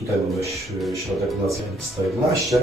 Tutaj mamy środek na 111.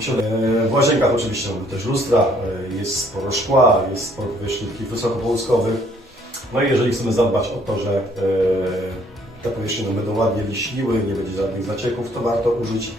Środek- e, W łazienkach oczywiście mamy też lustra, e, jest sporo szkła, jest sporo powierzchni takich. No i jeżeli chcemy zadbać o to, że e, te powierzchnie będą ładnie liśniły, nie będzie żadnych zacieków, to warto użyć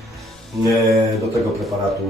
do tego preparatu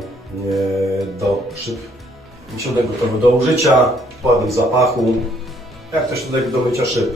do szyb środek gotowy do użycia, w zapachu. Jak też środek do mycia szyb.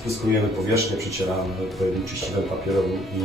Spryskujemy powierzchnię, przecieramy odpowiednim czyściwem papierowym i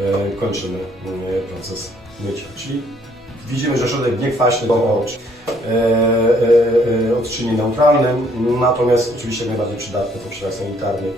e, kończymy e, proces mycia. Czyli widzimy, że środek niekwaśny do oczu. E, odczynie neutralnym, natomiast oczywiście najbardziej przydatny w obszarach sanitarnych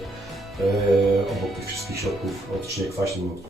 obok tych wszystkich środków odczynie kwaśnym